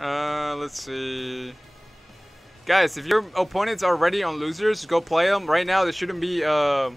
Uh, let's see. Guys, if your opponents are ready on losers, go play them. Right now, there shouldn't be uh,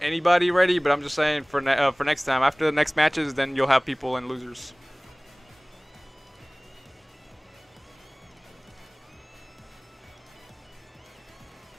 anybody ready, but I'm just saying for ne uh, for next time. After the next matches, then you'll have people in losers.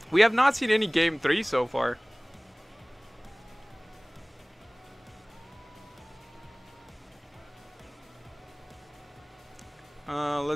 We have not seen any game three so far.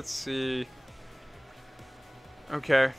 Let's see. Okay.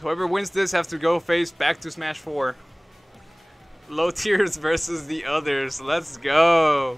Whoever wins this has to go face back to Smash 4. Low tiers versus the others. Let's go.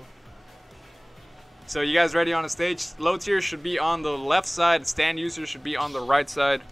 So you guys ready on the stage? Low tier should be on the left side. Stand users should be on the right side.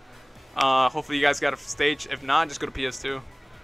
Uh, hopefully you guys got a stage. If not, just go to PS2.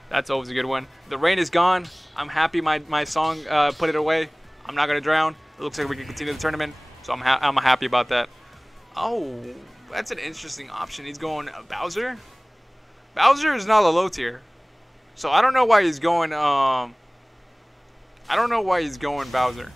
That's always a good one. The rain is gone. I'm happy my, my song uh, put it away. I'm not going to drown. It looks like we can continue the tournament. So I'm, ha I'm happy about that. Oh, that's an interesting option. He's going Bowser. Bowser is not a low tier. So I don't know why he's going, um... I don't know why he's going Bowser.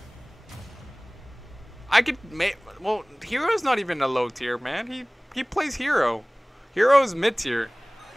I could make... Well, Hero's not even a low tier, man. He, he plays Hero. Hero's mid tier.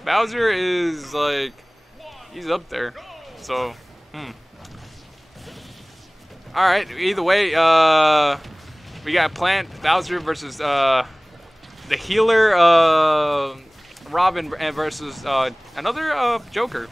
Bowser is, like... He's up there. So, hmm. Alright, either way, uh... We got Plant Bowser versus uh, the healer uh, Robin versus uh, another uh, Joker.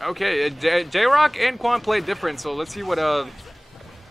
Okay, uh, J, Rock and Quan play different, so let's see what uh,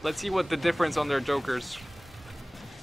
let's see what the difference on their Jokers.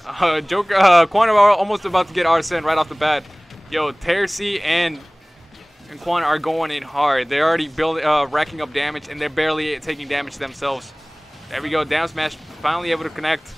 Uh, Joker, uh, Quan are almost about to get Arsene right off the bat. Yo, Tercy and and Quan are going in hard. They're already building, uh, racking up damage, and they're barely taking damage themselves. There we go. Down smash finally able to connect.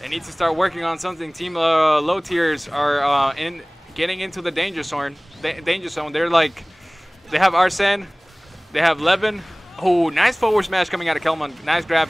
They need to start working on something. Team uh, low tiers are uh, in getting into the danger zone. danger zone. They're like, they have Arsene, they have Levin. Oh, nice forward smash coming out of Kelmon. Nice grab.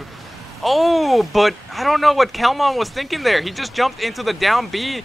Oh, but I don't know what Kelmon was thinking there. He just jumped into the down B,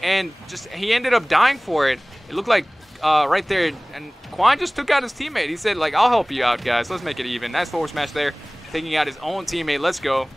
and just he ended up dying for it. It looked like uh, right there, and Quan just took out his teammate. He said like, "I'll help you out, guys. Let's make it even." Nice forward smash there taking out his own teammate. Let's go.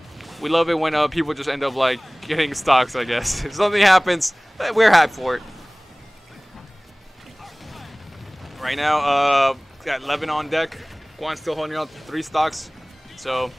We love it when uh, people just end up like getting stocks, I guess. if something happens, eh, we're happy for it. Right now, uh, got 11 on deck. Quan still holding on three stocks. So,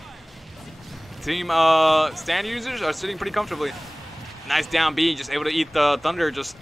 team uh, stand users are sitting pretty comfortably. Nice down B, just able to eat the Thunder. Just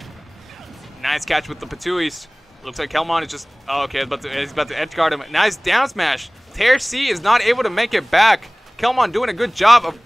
nice catch with the Ptooie. Looks like Kelmon is just, oh, okay, but he's about to edge guard him. Nice down smash. Tear C is not able to make it back. Kelmon doing a good job of,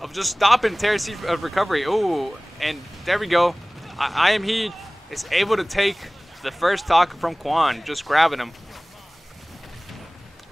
of just stopping Tear C of recovery. Ooh, and there we go. I, I am he is able to take the first talk from Quan, just grabbing him.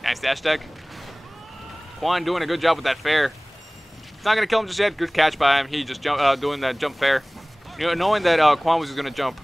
Nice dash deck. Quan doing a good job with that fair. It's not gonna kill him just yet. Good catch by him. He just jump, uh, doing that jump fair. You know, knowing that uh, Quan was gonna jump.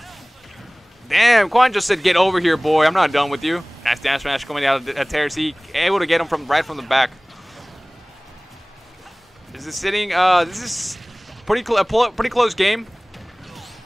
Damn, Quan just said, get over here, boy. I'm not done with you. Nice dash smash coming out of Terrace. Able to get him from right from the back. This is sitting, uh, this is pretty, cl pretty close game.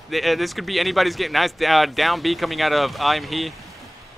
Uh, this could be anybody's game. Nice uh, down B coming out of I'm he.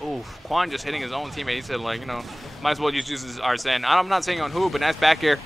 Ooh, Quan just hitting his own teammate. He said, like, you know, might as well just use his Arsene. I'm not saying on who, but nice back air.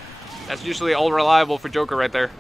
That's usually all reliable for Joker right there.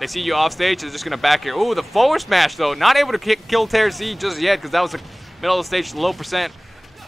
They see you off stage, they're just going to back air. Ooh, the forward smash, though. Not able to kill Tear C just yet because that was a middle of the stage, low percent.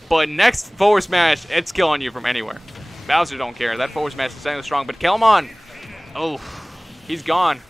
But next forward smash, it's killing you from anywhere. Bowser don't care. That forward smash is standing strong. But Kelmon, oh, he's gone.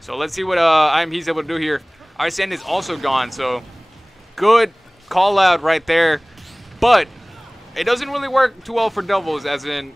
So let's see what uh, I'm he's able to do here. Arsene is also gone, so good call out right there. But it doesn't really work too well for doubles, as in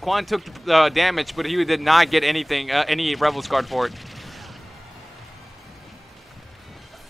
Quan took uh, damage, but he did not get anything, uh, any Rebel's Guard for it.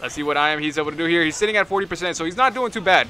Let's see what I am he's able to do here. He's sitting at 40%, so he's not doing too bad.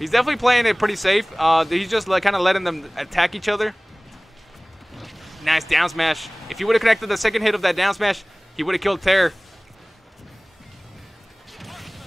He's definitely playing it pretty safe. Uh, he's just like kind of letting them attack each other. Nice down smash. If he would have connected the second hit of that down smash, he would have killed Terror.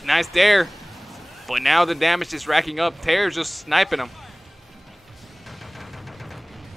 Nice there. But now the damage is racking up. Terror's just sniping him.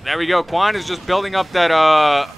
There we go. Quan is just building up that, uh,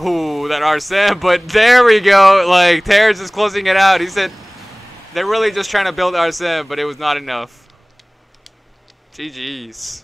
ooh, that Arsene. But there we go. Like, Terrence is closing it out. He said they're really just trying to build Arsene, but it was not enough. GG's.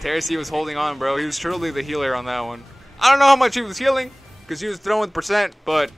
Terrace was holding on, bro. He was truly the healer on that one. I don't know how much he was healing because he was throwing percent, but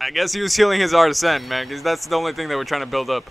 I guess he was healing his Arsene, man, because that's the only thing that we're trying to build up.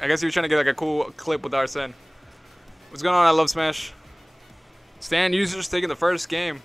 I guess he was trying to get like a cool clip with Arsene. What's going on? I love Smash. Stand users taking the first game.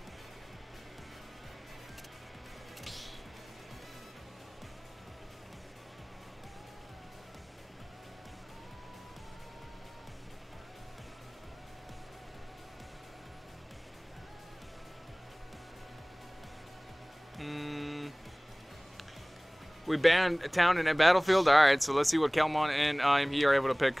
We banned a town in a battlefield. All right, so let's see what Kelmon and IME are able to pick.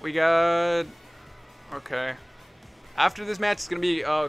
We got... Okay. After this match, it's going to be uh,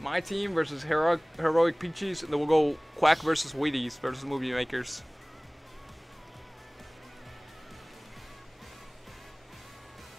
my team versus Heroic, Heroic Peaches, and then we'll go Quack versus Wheaties versus Movie Makers.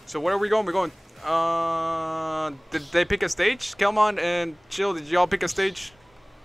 So where are we going? We're going uh, did they pick a stage? Kelmon and Chill, did y'all pick a stage?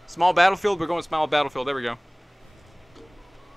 Small battlefield? We're going small battlefield. There we go.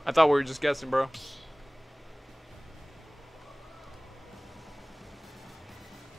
I thought we were just guessing, bro.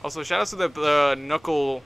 Also, shout out to the uh, Knuckle,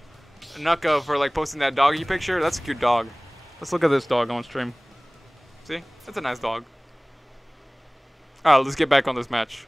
for like posting that doggy picture. That's a cute dog. Let's look at this dog on stream. See? That's a nice dog. Alright, let's get back on this match.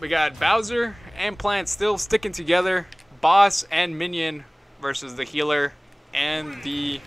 We got Bowser and Plant still sticking together. Boss and Minion versus the Healer and the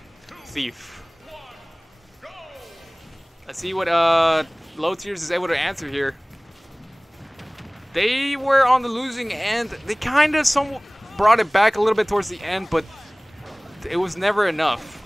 Thief. Let's see what uh, Low Tiers is able to answer here. They were on the losing end. They kind of somewhat brought it back a little bit towards the end, but it was never enough.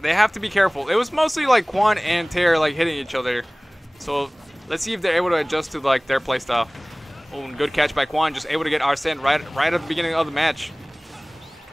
They have to be careful. It was mostly like Quan and Tear like hitting each other. So Let's see if they're able to adjust to like their playstyle. Oh, good catch by Quan, just able to get Arsene right right at the beginning of the match.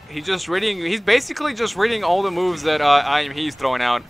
He's just reading. He's basically just reading all the moves that uh, throwing out,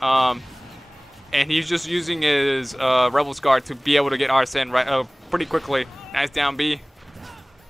um, and he's just using his uh, Rebel's Guard to be able to get Arsene right uh, pretty quickly. Nice down B.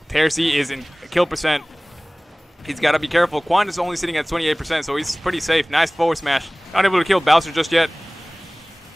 Tercy is in kill percent. He's got to be careful. Quan is only sitting at 28%, so he's pretty safe. Nice forward smash. Not able to kill Bowser just yet.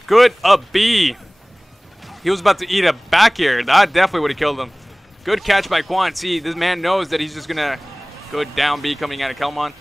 Good up B. He was about to eat a back air. That definitely would have killed him. Good catch by Quan. See, this man knows that he's just going to good down B coming out of Kelmon.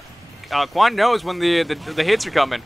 Uh, Quan knows when the, the, the hits are coming.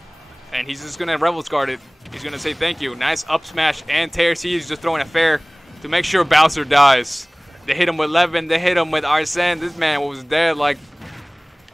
And he's just going to Rebel Guard it. He's going to say thank you. Nice up smash. And TRC is just throwing a fair to make sure Bowser dies. They hit him with Levin. They hit him with Arsene. This man was dead like,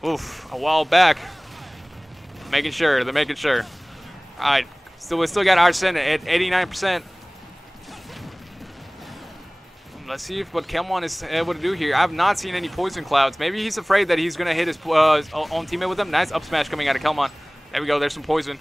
oof, a while back. Making sure. They're making sure. All right. So we still got Arsene at 89%. Let's see if what Kelmon is able to do here. I have not seen any poison clouds. Maybe he's afraid that he's going to hit his uh, own teammate with him. Nice up smash coming out of Kelmon. There we go. There's some poison.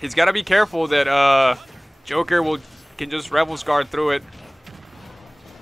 He's got to be careful that uh, Joker will can just Rebels guard through it.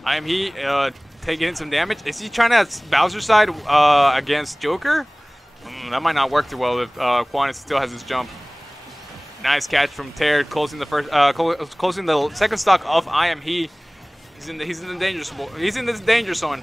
I am he uh, taking in some damage. Is he trying to Bowser side uh, against Joker? Mm, that might not work too well if uh, Quantus still has his jump. Nice catch from Tear, closing the first, uh, closing the second stock of I am he. He's in the he's in the danger he's in this danger zone.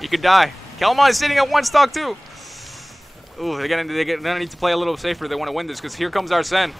He could die. Kelmon is sitting at one stock too. Ooh, they're gonna they're gonna need to play a little safer. They want to win this because here comes Arsene.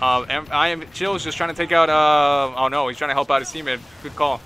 Uh, I am Chill is just trying to take out. Uh, oh no, he's trying to help out his teammate. Good call.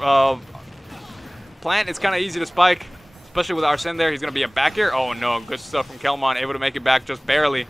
Uh, Plant, it's kind of easy to spike especially with Arsene there. He's going to be a back air. Oh, no. Good stuff from Kelmon. Able to make it back just barely.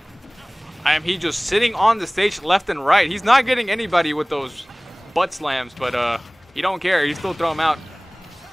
I am he just sitting on the stage left and right. He's not getting anybody with those butt slams, but uh, he don't care. He still throw him out.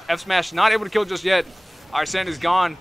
F smash not able to kill just yet. Arsene is gone.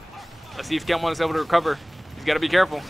Let's see if Kelmon is able to recover. He's got to be careful.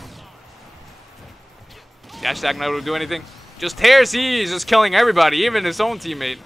Dash attack not able to do anything. Just tears. He's just killing everybody, even his own teammate.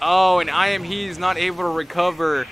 Oh, and I am he's not able to recover.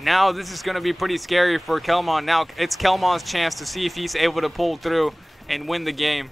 Now this is going to be pretty scary for Kelmon. Now it's Kelmon's chance to see if he's able to pull through and win the game.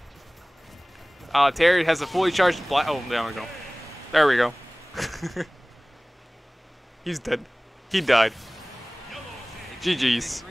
Uh, Terry has a fully charged black. Oh, there we go. There we go. he's dead. He died. GG's.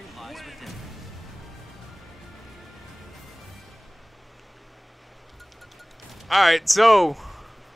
Alright, so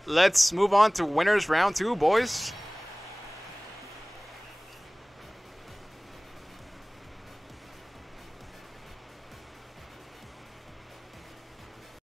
let's move on to winners round two, boys.